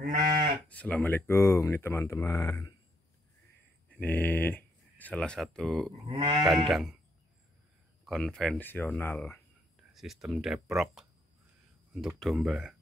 Assalamualaikum ini teman-teman. Ini salah satu kandang konvensional sistem deprok untuk domba.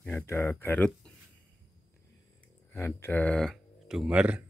Ini ada garut Ada dumar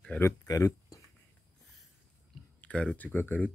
Garut, garut. Garut juga garut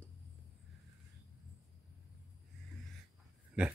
Nah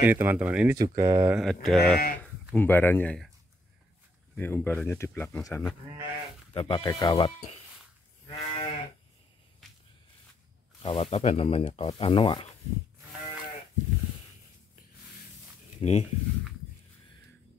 ini teman-teman ini juga ada umbarannya ya. Ini umbarannya di belakang sana. Kita pakai kawat. Kawat apa yang namanya? Kawat anoa. Ini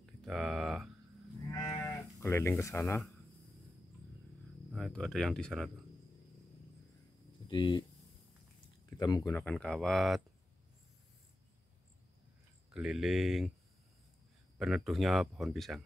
kita keliling ke sana. Nah itu ada yang di sana tuh. Jadi kita menggunakan kawat keliling peneduhnya pohon pisang.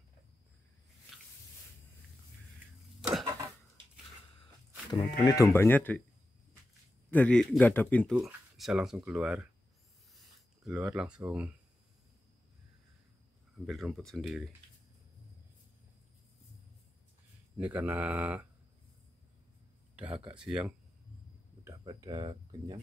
Teman-teman ini dombanya dari, dari nggak ada pintu bisa langsung keluar. Keluar langsung ambil rumput sendiri. Ini karena udah agak siang udah pada kenyang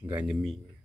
nggak nyemi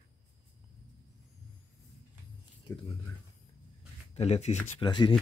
itu teman-teman. Kita lihat sisi sebelah sini.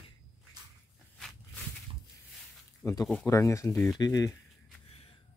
Untuk ukurannya sendiri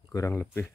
kurang lebih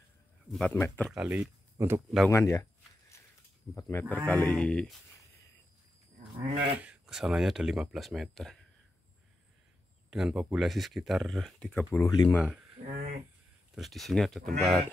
4 meter kali. Untuk daungan ya 4 meter kali. Ke sananya ada 15 meter. Dengan populasi sekitar 35 terus di sini ada tempat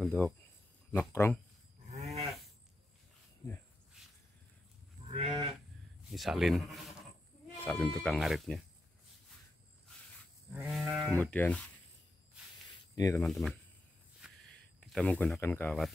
untuk nongkrong ini salin salin tukang ngaritnya. Kemudian ini teman-teman. Kita menggunakan kawat.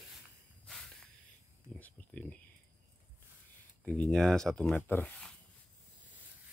Yang seperti ini. Tingginya 1 meter.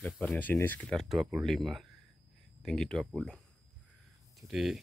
Lebarnya sini sekitar 25 tinggi 20 jadi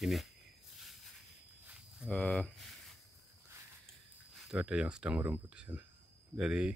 ini. Uh, itu ada yang sedang merumput di sana. Dari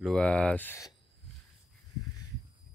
luas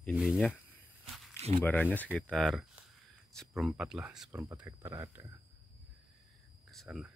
ininya umbarannya sekitar seperempat lah seperempat hektar ada ke sana.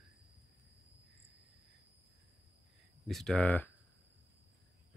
Ini sudah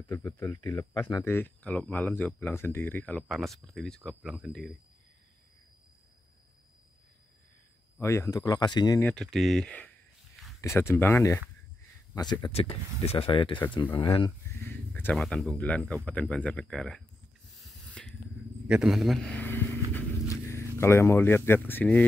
betul-betul dilepas. Nanti kalau malam juga pulang sendiri kalau panas seperti ini juga pulang sendiri. Oh ya untuk lokasinya ini ada di desa Jembangan ya masih kecil desa saya desa Jembangan kecamatan Bunggelan Kabupaten Banjarnegara. Oke teman-teman. Kalau yang mau lihat-lihat ke sini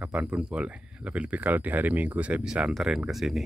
kapan pun boleh. Lebih-lebih kalau di hari Minggu saya bisa anterin ke sini.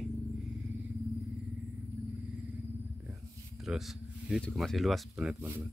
Ya, terus ini juga masih luas sebenarnya teman-teman.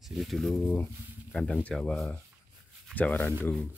Sini dulu kandang Jawa Jawa Randu.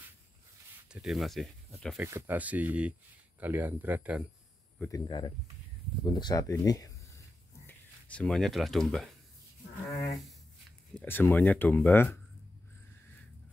Jadi masih ada vegetasi kaliandra dan butin karet tapi untuk saat ini semuanya adalah domba. Ya, semuanya domba.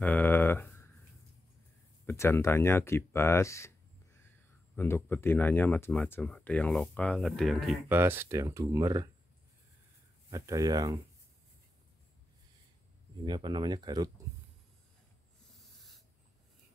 Eh, pejantannya gibas untuk betinanya macam-macam. Ada yang lokal ada yang gibas ada yang dumer ada yang ini apa namanya garut.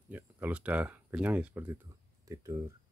Ya kalau sudah kenyang ya seperti itu. Tidur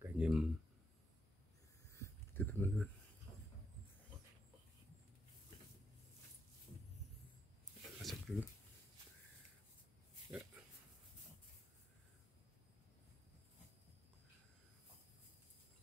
ganyem itu teman-teman. Masuk dulu. Ya.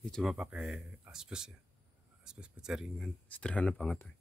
ini cuma pakai asbes ya. Asbes penjaringan sederhana banget ya.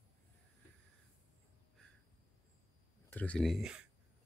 terus ini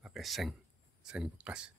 pakai seng. Seng bekas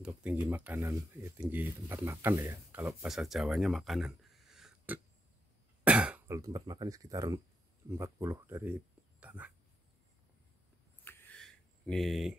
untuk tinggi makanan ya tinggi tempat makan ya. Kalau bahasa Jawanya makanan. Kalau tempat makan sekitar 40 dari tanah. Ini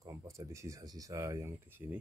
kompos jadi sisa-sisa yang di sini.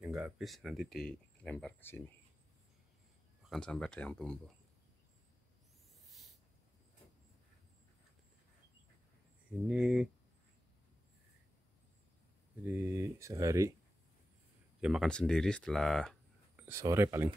Yang enggak habis nanti dilempar ke sini. Bahkan sampai ada yang tumbuh. Ini jadi sehari dia makan sendiri setelah sore paling.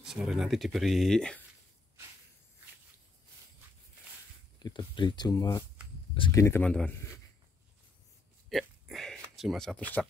Sore nanti diberi kita beri cuma segini teman-teman. Ya cuma satu sak.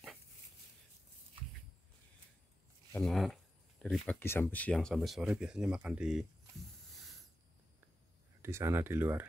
Karena dari pagi sampai siang sampai sore biasanya makan di di sana di luar.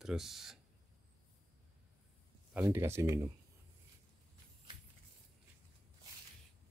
Terus paling dikasih minum.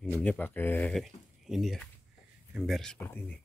Minumnya pakai ini ya ember seperti ini.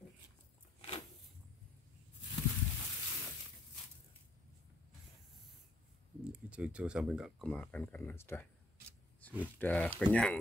Hijau-hijau sampai nggak kemakan karena sudah sudah kenyang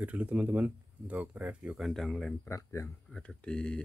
itu dulu teman-teman untuk review kandang lemprak yang ada di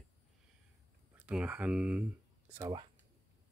pertengahan sawah.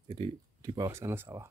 Jadi di bawah sana sawah.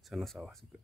Sana sawah juga.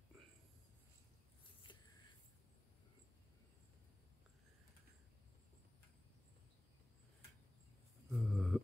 Eh,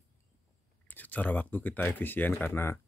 secara waktu kita efisien karena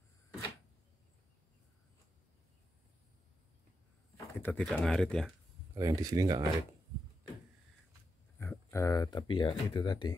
kita tidak ngarit ya kalau yang di sini nggak ngarit. Uh, uh, tapi ya itu tadi.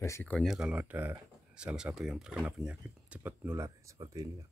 Resikonya kalau ada salah satu yang terkena penyakit cepat nular seperti ini ya.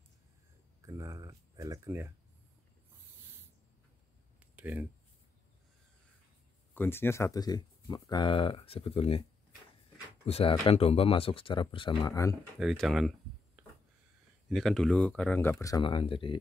Kena peleken ya. Dan kuncinya satu sih maka sebetulnya. Usahakan domba masuk secara bersamaan jadi jangan ini kan dulu karena nggak bersamaan jadi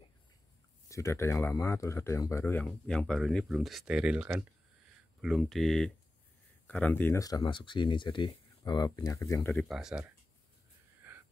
sudah ada yang lama terus ada yang baru. Yang yang baru ini belum disterilkan belum di karantina sudah masuk sini. Jadi bawa penyakit yang dari pasar.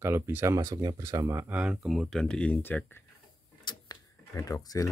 Kalau bisa masuknya bersamaan kemudian diinjek hidroksil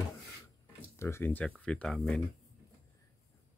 terus injek vitamin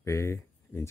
B injek